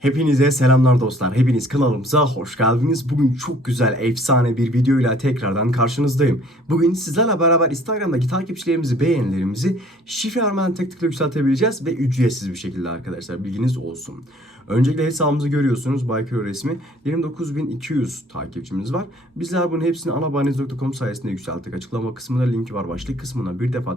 Hepinize selamlar dostlar. Hepiniz kanalımıza hoş geldiniz. Bugün çok güzel, efsane bir videoyla tekrardan karşınızdayım. Bugün sizlerle beraber Instagram'daki takipçilerimizi, beğenilerimizi şifre armağan tek tıkla yükseltebileceğiz ve ücretsiz bir şekilde arkadaşlar. Bilginiz olsun. Öncelikle hesabımızı görüyorsunuz. Baykiro resmi. 29.200 takipçimiz var. Bizler bunun hepsini anabanez.com sayesinde yükselttik. Açıklama kısmında linki var. Başlık kısmına bir defa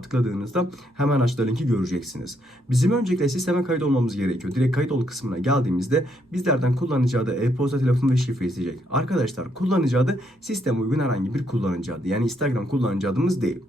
tıkladığınızda hemen aşağıda linki göreceksiniz. Bizim öncelikle sisteme kayıt olmamız gerekiyor. Direkt kayıt ol kısmına geldiğimizde bizlerden kullanıcı adı, e-posta, telefon ve şifre isteyecek. Arkadaşlar kullanıcı adı sisteme uygun herhangi bir kullanıcı adı. Yani Instagram kullanıcı adımız değil.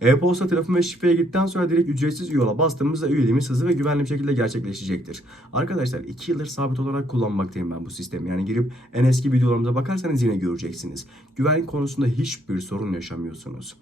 E-posta, telefon ve şifreye gittikten sonra direkt ücretsiz üye ola bastığımızda üyeliğimiz hızlı ve güvenli bir şekilde gerçekleşecektir. Arkadaşlar 2 yıldır sabit olarak kullanmaktayım ben bu sistemi. Yani girip en eski videolarımıza bakarsanız yine göreceksiniz. Güvenlik konusunda hiçbir sorun yaşamıyorsunuz.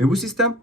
Ve bu sistem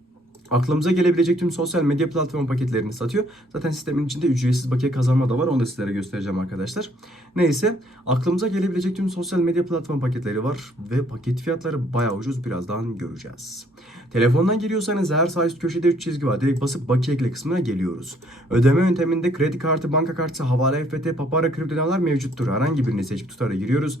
Aklımıza gelebilecek tüm sosyal medya platform paketlerini satıyor. Zaten sistemin içinde ücretsiz bakiye kazanma da var. Onu da sizlere göstereceğim arkadaşlar. Neyse aklımıza gelebilecek tüm sosyal medya platform paketleri var. Ve paket fiyatları bayağı ucuz. Birazdan göreceğiz. Telefondan giriyorsanız her sağ üst köşede 3 çizgi var. Direkt basıp bakiye ekle kısmına geliyoruz. Ödeme yönteminde kredi kartı, banka kartı, havale EFT, papara kripto ödemeler mevcuttur. Herhangi birini seçip tutara giriyoruz.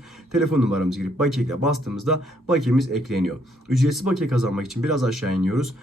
Telefon numaramızı girip bakiye ekle bastığımızda bakiyemiz ekleniyor. Ücretsiz bakiye kazanmak için biraz aşağı iniyoruz.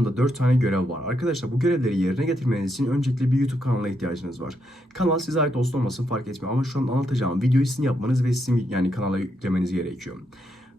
Toplamda 4 tane görev var. Arkadaşlar bu görevleri yerine getirmeniz için öncelikle bir YouTube kanalına ihtiyacınız var. Kanal size ait olsun olmasın fark etmiyor ama şu an anlatacağım videoyu sizin yapmanız ve sizin yani kanala yüklemeniz gerekiyor.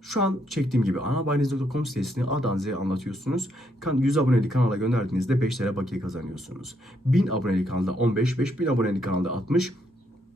Şu an çektiğim gibi anabayiniz.com sitesini A'dan Z'ye anlatıyorsunuz. Kan 100 aboneli kanala gönderdiğinizde 5 TL bakiye kazanıyorsunuz. 1000 aboneli kanalda 15, 5000 aboneli kanalda 60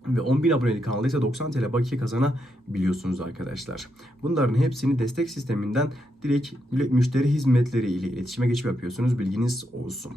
ve 10.000 aboneli kanalda ise 90 TL bakiye kazanabiliyorsunuz arkadaşlar. Bunların hepsini destek sisteminden direkt müşteri hizmetleri ile iletişime geçip yapıyorsunuz. Bilginiz olsun.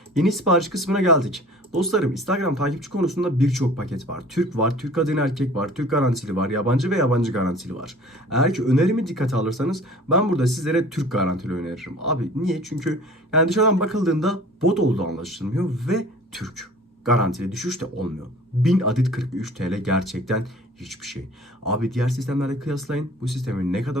Yeni sipariş kısmına geldik. Dostlarım Instagram takipçi konusunda birçok paket var. Türk var, Türk kadın erkek var, Türk garantili var, yabancı ve yabancı garantili var. Eğer ki önerimi dikkate alırsanız ben burada sizlere Türk garantili öneririm. Abi niye? Çünkü yani dışarıdan bakıldığında bot olduğu anlaşılmıyor ve Türk garantili düşüş de olmuyor. 1000 adet 43 TL gerçekten hiçbir şey. Abi diğer sistemlerle kıyaslayın. Bu sistemin ne kadar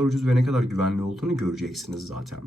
ucuz ve ne kadar güvenli olduğunu göreceksiniz zaten.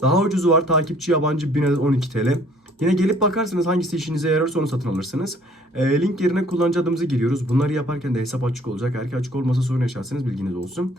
Daha ucuzu var. Takipçi yabancı 1000 adet 12 TL. Yine gelip bakarsınız hangisi işinize yararsa onu satın alırsınız. E, link yerine kullanıcı adımızı giriyoruz. Bunları yaparken de hesap açık olacak. Eğer ki açık olmasa sorun yaşarsınız bilginiz olsun.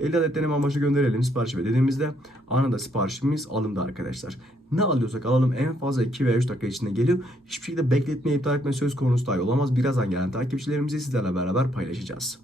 50 adet deneme amaçlı gönderelim sipariş ve dediğimizde anında siparişimiz alındı arkadaşlar. Ne alıyorsak alalım en fazla 2 veya 3 dakika içinde geliyor. Hiçbir şekilde bekletme iptal etme söz konusu dahi olamaz. Birazdan gelen takipçilerimizi sizlerle beraber paylaşacağız.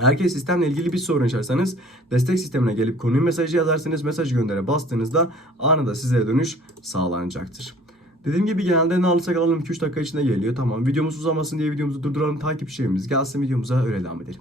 Herkes sistemle ilgili bir sorun yaşarsanız destek sistemine gelip konuyu mesajı yazarsınız. Mesaj göndere bastığınızda anında size dönüş sağlanacaktır. Dediğim gibi genelde ne alırsak alalım 2-3 dakika içinde geliyor. Tamam videomuz uzamasın diye videomuzu durduralım. Takipçilerimiz gelsin videomuza öyle devam edelim.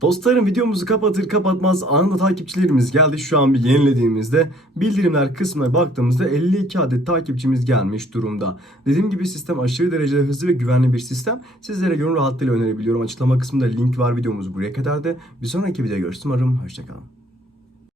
Dostlarım videomuzu kapatır kapatmaz anında takipçilerimiz geldi. Şu an bir yenilediğimizde bildirimler kısmına baktığımızda 52 adet takipçimiz gelmiş durumda. Dediğim gibi sistem aşırı derecede hızlı ve güvenli bir sistem. Sizlere gönül rahatlığıyla önerebiliyorum. Açıklama kısmında link var videomuz buraya kadardı. Bir sonraki videoda görüşürüz. Umarım hoşçakalın.